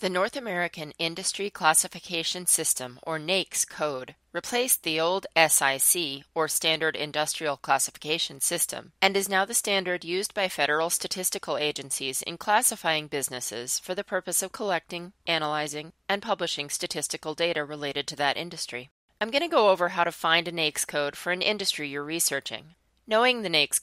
The North American Industry Classification System, or NAICS code, replaced the old SIC, or Standard Industrial Classification System, and is now the standard used by federal statistical agencies in classifying businesses for the purpose of collecting, analyzing, and publishing statistical data related to that industry. I'm going to go over how to find a NAICS code for an industry you're researching. Knowing the NAICS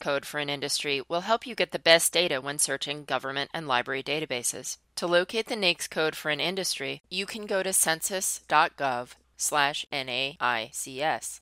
code for an industry will help you get the best data when searching government and library databases. To locate the NAICS code for an industry, you can go to census.gov slash NAICS.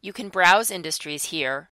You can browse industries here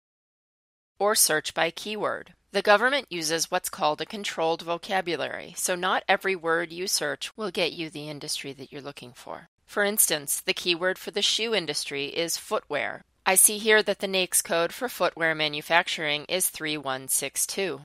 or search by keyword. The government uses what's called a controlled vocabulary, so not every word you search will get you the industry that you're looking for. For instance, the keyword for the shoe industry is footwear, I see here that the NAICS code for footwear manufacturing is 3162.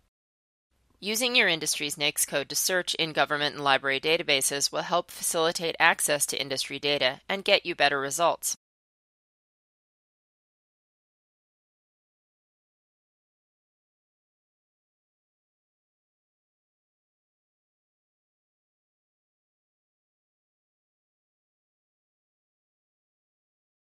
Using your industry's NAICS code to search in government and library databases will help facilitate access to industry data and get you better results.